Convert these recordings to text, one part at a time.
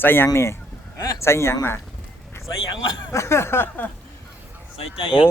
ใส่หยังนี่ฮะ ใส่หยังมา ใส่หยังวะใส่ใจโอ้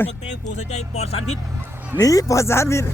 ย ยเต้ปูใส่ใจปลอดสารพิษนี่ปลอดสารพิษ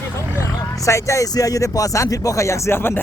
สี่สองเดือนเอาใส่ใจเสืออยู่ในปลอดสารพิษบ่ขอยอยากเสือปานใด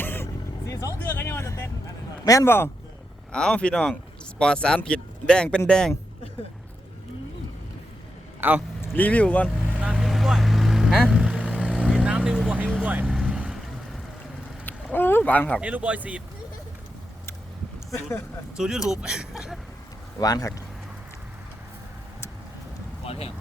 สี่สองเดือนกันยังว่าจะเต้นแม่นบ่เอาพี่น้องปลอดสารพิษแดงเป็นแดง เอารีวิวก่อนน้ำให้บ่อยฮะมีน้ำให้บ่อยให้บ่อย โอ้หวานครับให้ลูกบอยสีดสูตรยูทูบหวานครับก่อนแห้ง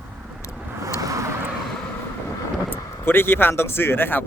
ผู้ที่ขี่ผ่านต้องสื่อนะครับ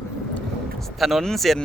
ถนนเส้น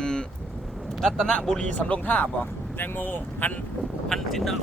รัตนบุรีสำโรงท่าบ่แตงโมพันพันสินเทา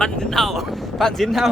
พันสินเทาผ่านสินเท่า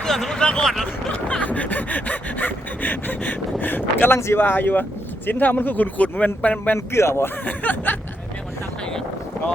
เกลือสมุทรสาครเหรอกำลังสีวาอยู่อะ สินเท่ามันคือขุดๆมันเป็นเป็นเป็นเกลือบ่แม่มันตั้งให้ไงอ๋อ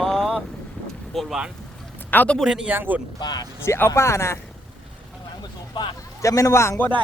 โคตรหวานเอาต้องพูดเห็นอีหยังคุณป้าสิเอาป้านะข้างหลังเป็นสูบป้าจะเป็นว่างบ่ได้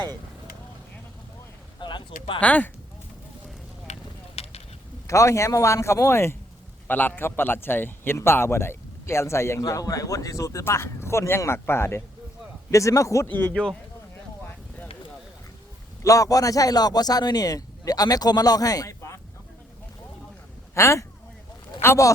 ข้างหลังสูบป้าฮะเขาแหมาวานขโมยประหลัดครับประหลัดชัยเห็นป่าบ่ได้เรียนใส่อย่างเดียวเอาไหนวนสิสูบเป็นป้าคนยังหมักป่าเด้เดี๋ยวสิมาขุดอีกอยู่หลอกบ่นะใช่หลอกบ่ซ่าด้วยนี่เดี๋ยวเอาแมคโครมาลอกให้ไม่ป้าฮะ เอาบ่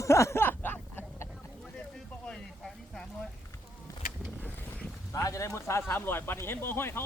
ตาจะได้มุดซาสามร้อยบัดนี้เห็นบ่ห้อยเขา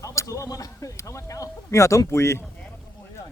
เขามาสูบเอามันเขามาเจ้ามีหัวทุ่งปุ๋ย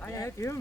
ไอ้ให้ถึง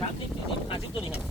สามสิบสี่สิบห้าสิบตัวนี้ครับ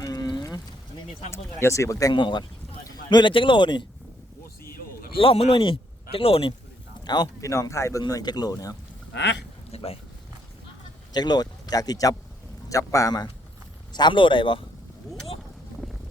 อืมนี่นี่สร้างเมืองอะไรเดี๋ยวซื้อบักแตงโมก่อนหน่วยละจักโลนี่โอ้ซีโร่ครับ ลองมึงหน่วยนี่จักโลนี่ เอาพี่น้องไทยเบิ่งหน่วยจักโลนี่เอา ฮะจักไปจักโลจากที่จับจับปลามาสามโลได้บ่โอ้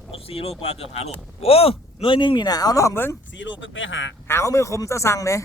เอาซีโร่กว่าเกือบหาโลโอ้หน่วยหนึงนี่นะเอาลองเบิ่งซีโร่ไปไปหาหาว่ามือคมจะสั่งเด้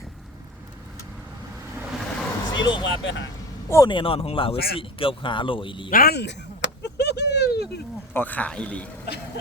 ซีโร่กว่าไปหา โอ้เนี่ยนอนของเราเว้ยสิเกือบหาโลอีหลีนั่น พอขาอีหลี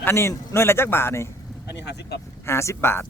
อันนี้หน่วยละจักบาทนี่อันนี้หาสิบครับห้าสิบบาท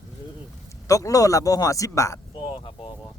ตกโลละบ่ฮอดสิบบาท บอครับบอบอ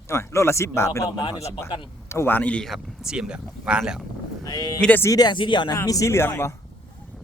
โอ้ยโลละสิบบาทเป็นเอบ่ควาแม่มนหฮอวานดนี่สิรับบประบาทกันเอาหวานอีหลีครับซีมแล้วหวานแล้วไอ้มีแต่สีแดงสีเดียวนะ มีสีเหลืองบ่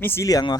มีสีเหลืองบ่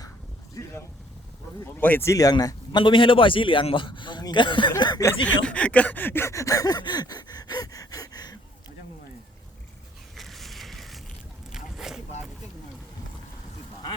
บ่เห็นสีเหลืองนะ มันบ่มีให้เราบ่อยสีเหลืองบ่ต้องมีเป็นสีเขียวก็ฮะ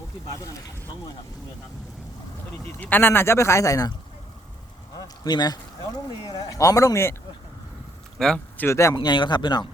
หกสิบบาทตัวนั้นนะครับสองหน่วยครับหน่วยครับตัวนี้สี่สิบอันนั้นน่ะจะเอาไปขายใส่น่ะมีไหมเอาลูกนี้แหละอ๋อมาตรงนี้ เดี๋ยวจืดแต้มบักใหญ่ก็ครับพี่น้อง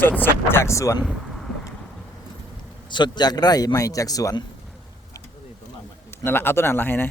สดสดจากสวน สดจากไร่ใหม่จากสวนนั่นละเอาตัวนั้นละให้นะ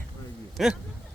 เอ้ย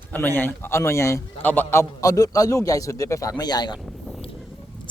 เอาหน่วยใหญ่เอาหน่วยใหญ่เอาบักเอาเอาดูเอาลูกใหญ่สุดเดี๋ยวไปฝากแม่ยายก่อน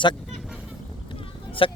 สักสัก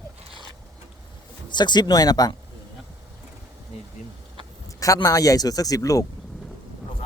สักสิบหน่วยนะปังนี่ดินคัดมาเอาใหญ่สุดสักสิบลูก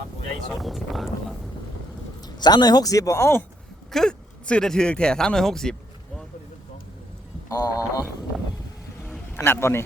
ครับใหญ่สุดบาทละสามหน่วยหกสิบบอกเอ้าคือซื้อได้ถือแถสามหน่วยหกสิบอ๋อขนาดบอลนี่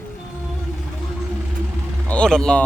โอ้รถรอ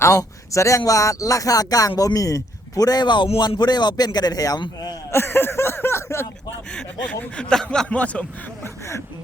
เอาแสดงว่าราคากลางบ่มี ผู้ได้เว้ามวนผู้ได้เว้าเป็นก็ได้แถมเออความแต่พอผมตามความเหมาะสม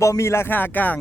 บ่มีราคากลาง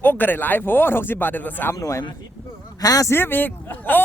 โอ้ก็ได้หลายโพด60บาทได้สามหน่วยห้าสิบอีก โอ้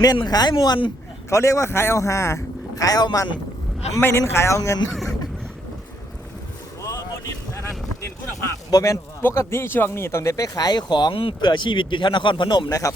เน้นขายมวนเขาเรียกว่าขายเอาหาขายเอามัน ไม่เน้นขายเอาเงินโอ้โหนินอันนั้นนินคุณภาพบ่แมนปกติช่วงนี้ต้องได้ไปขายของเพื่อชีวิตอยู่แถวนครพนมนะครับ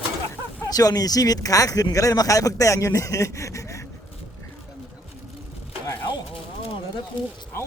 ช่วงนี้ชีวิตขาขึ้นก็เลยมาขายผักแตงอยู่นี่ เอา อ๋อแล้ว ถ้ากูเอา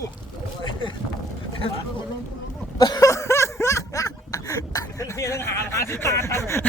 ทั้งพียทั้งหาหาสิบบาท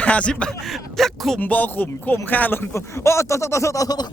หาสิบบาทจะขุมบ่ขุมคุ้มค่าลงโอ้ตกตกตกตกตกตก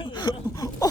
โอ้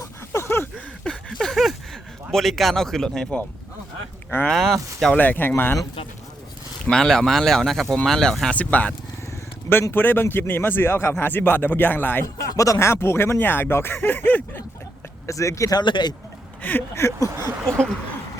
บริการเอาขึ้นรถให้พร้อมอ้าวเจ้าแหลกแห่งมานมานแล้วมานแล้วนะครับผมมานแล้วห้าสิบบาท เบิ้งผู้ได้เบิ้งคลิปนี้มาซื้อเอาครับห้าสิบบาทเดี๋ยวบางอย่างหลายบ่ต้องหาปลูกให้มันยากดอกซื้อกินเอาเลย ปลูก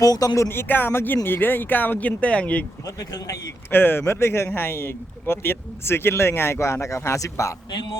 ปปลูกต้องรุ่นอีกามากินอีกเด้ออีกามากินแตงอีกหมดไปครึ่งให้อีกเออเมื่อไปเครื่องไฮอีกบ่ติดซื้อกินเลยง่ายกว่านะครับ50บาท แตงโม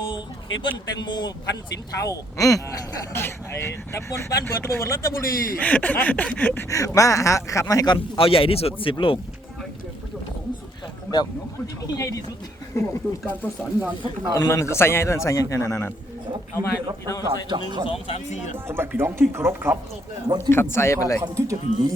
เคเบิลแตงโมพันสินเทาอืมอ่าไอ้ตำบลบ้านเบิดตำบลรัตนบุรีนะมาหาขัดมาให้ก่อนเอาใหญ่ที่สุด 10 ลูกแบบที่ใหญ่ที่สุด การประสานงานพัฒนา มันใส่ใหญ่ต้นใส่ใหญ่นั่นนั่นนั่น เอามาพี่น้องใส่หนึ่งสองสามสี่นะพ่อแม่พี่น้องที่เคารพครับวันที่ขัดใส่ไปเลยกุมภาพันธ์ที่จะถึงนี้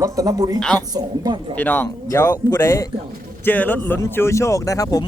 รัตนบุรีเอาสองบ้านเราพี่น้องเดี๋ยวผู้ใดเจอรถหลุนชูโชคนะครับ ผม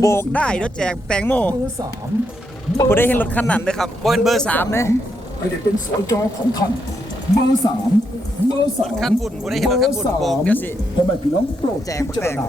โบกได้เดี๋ยวแจกแตงโมเบอร์สามผู้ใดเห็นรถคันนั้นนะครับบ่เป็นเบอร์3นะไม่ได้เป็นสจของท่านเบอร์สามเบอร์สามขั้นฝุ่นบ่ได้เห็นรถขั้นฝุ่นบอกเดี๋ยวสิพ่อแม่พี่น้องโปรดแจกพิจารณา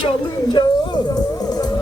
อย่าลืมเด้อ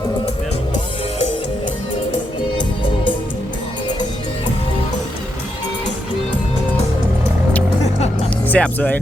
ซ่บเสย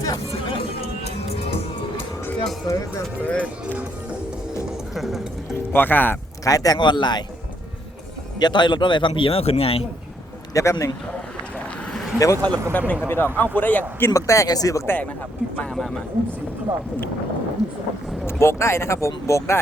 แซ่บเสยแซ่บเสยว่าค่ะขายแตงออนไลน์อย่าถอยรถรถไปฟังผีมันขึ้นไงเดี๋ยวแป๊บหนึงเดี๋ยวผมถอยรถกันแป๊บหนึงครับพี่น้องเอ้าผู้ใดอยากกินบักแตกอยากซื้อบักแตกนะครับ มามามาโบกได้นะครับผมโบกได้